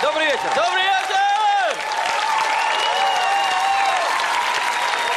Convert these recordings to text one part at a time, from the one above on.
Добрый вечер! Добрый вечер!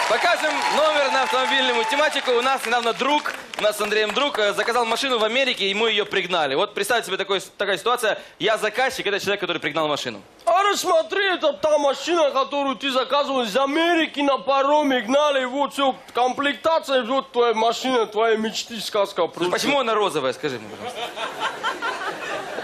Покажем номер на автомобильную тематику. У нас недавно друг, у нас с Андреем друг, э, заказал машину в Америке, и мы ее пригнали. Вот представьте себе такой, такая ситуация. Я заказчик, это человек, который пригнал машину. А рассмотри, это та машина, которую ты заказывал из Америки на пароме, гнали, вот все, комплектация, вот твоя машина, твоя мечты, сказка. Почему она розовая, скажи мне, пожалуйста.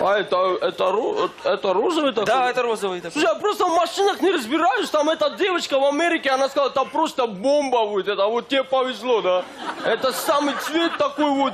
А это, это, это розовый такой? Да, это розовый. да. Слушай, я просто в машинах не разбираюсь, там эта девочка в Америке, она сказала, это просто бомба будет, это вот тебе повезло, да? Это самый цвет такой вот.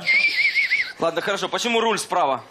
Ладно, хорошо. Почему руль справа?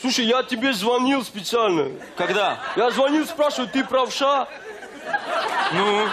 Слушай, я тебе звонил специально. Когда? Я звонил, спрашиваю, ты правша? Ну,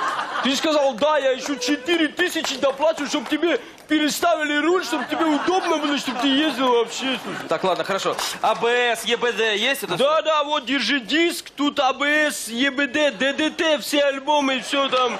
Ты сказал, да, я еще 4 тысячи доплачу, чтобы тебе переставили руль, чтобы тебе удобно было, чтобы ты ездил вообще. так, ладно, хорошо. АБС, ЕБД есть? Это Да, да, вот держи диск, тут АБС, ЕБД, ДДТ, все альбомы, все там.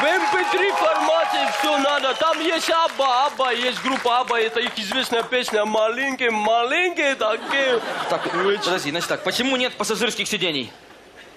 В MP3 формате все надо. Там есть Абба, Абба, есть группа Абба, это их известная песня. Маленькие, маленькие такие. Так, подожди, значит так, почему нет пассажирских сидений?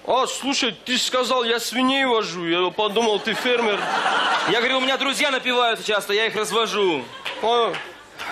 А, слушай, ты сказал, я свиней вожу. Я подумал, ты фермер. Я говорю, у меня друзья напиваются часто, я их развожу. А,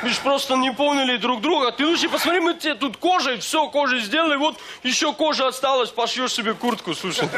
мы ж просто не поняли друг друга. Ты лучше посмотри, мы тебе тут кожей, все, кожей сделали, вот еще кожа осталась, пошьешь себе куртку, слушай.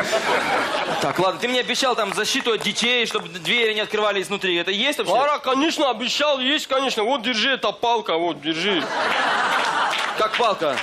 Так, ладно, ты мне обещал там защиту от детей, чтобы двери не открывали изнутри. Это есть вообще? Ара, конечно, обещал, есть, конечно. Вот, держи, это палка, вот, держи. Как палка.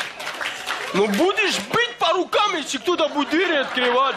Ну, будешь бить по рукам, если кто-то будет двери открывать.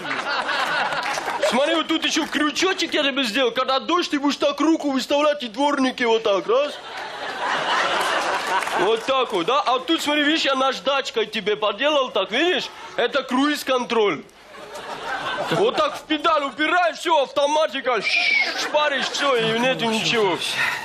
Смотри, вот тут еще крючочек я тебе сделал. Когда дождь, ты будешь так руку выставлять и дворники вот так, раз. Вот так вот, да? А тут, смотри, видишь, я наждачкой тебе поделал так, видишь? Это круиз-контроль. Вот так в педаль упираешь, все, автоматика, шпаришь, все, и нету ничего.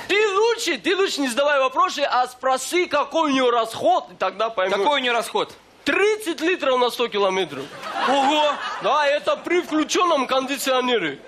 Ты лучше, ты лучше не задавай вопросы, а спроси, какой у него расход, и тогда пойму. Какой у нее расход? 30 литров на 100 километров. Ого! Да, это при включенном кондиционере.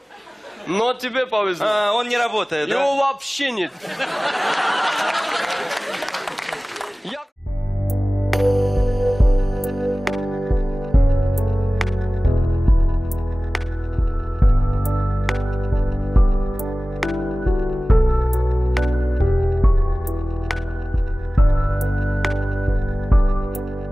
Но тебе повезло. А, он не работает, да? Его вообще нет.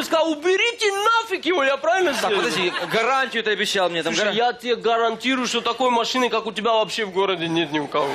Такое, сказал, уберите нафиг его, я правильно Так, сделал? подожди, гарантию ты обещал мне там. Слушай, гаран- я тебе гарантирую, что такой машины, как у тебя, вообще в городе нет ни у кого.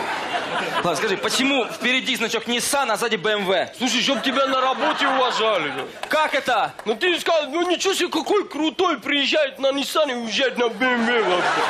Ладно, скажи, почему впереди значок Nissan, а сзади BMW? Слушай, чтоб тебя на работе уважали. да. Как это? Ну ты сказал, ну ничего себе, какой крутой приезжает на Nissan и уезжает на BMW вообще.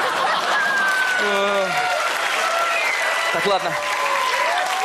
Так, ладно.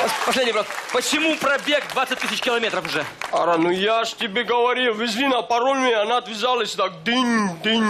Пос- Последний вопрос. Почему пробег 20 тысяч километров уже? Ара, ну я ж тебе говорил, везли на пароме, она отвязалась так, дынь, дынь,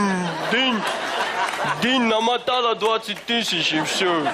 дынь. Дынь намотала 20 тысяч и все.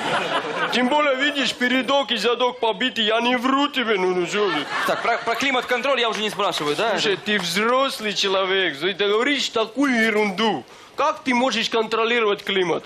Тем более, видишь, передок и задок побиты, я не вру тебе, ну, ну что. Так, про, про климат-контроль я уже не спрашиваю, да? Слушай, ты взрослый человек, ты говоришь такую ерунду. Как ты можешь контролировать климат?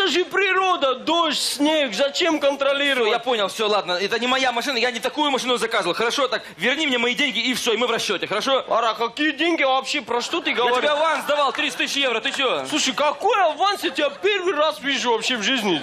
Это же природа, дождь, снег, зачем контролировать? Я понял, все, ладно. Это не моя машина, я не такую машину заказывал. Хорошо, так, верни мне мои деньги и все, и мы в расчете, хорошо? Ара, какие деньги вообще, про что ты Я говоришь? тебе аванс давал 30 тысяч евро, ты что? Слушай, какой аванс я тебя первый раз вижу вообще в жизни?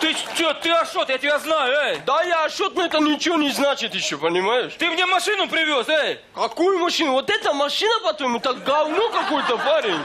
Ты что, ты Ашот, я тебя знаю, эй! Да я счет, но это ничего не значит еще, понимаешь? Ты мне машину привез, эй! Какую машину? Вот эта машина, по-твоему, это говно какой-то, парень.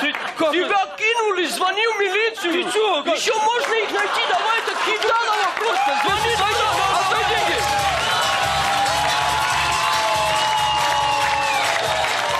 Ты как Тебя кинули, звони в милицию. Ты как- Еще можно их найти, давай это Киданова просто. Звони, давай, отдай деньги.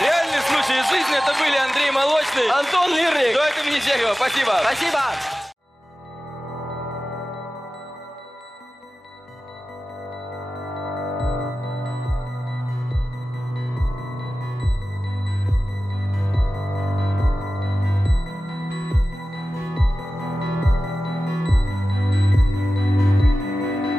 Реальный случай из жизни, это были Андрей Молочный. Антон Лирник. До этого Миничерева, спасибо. Спасибо.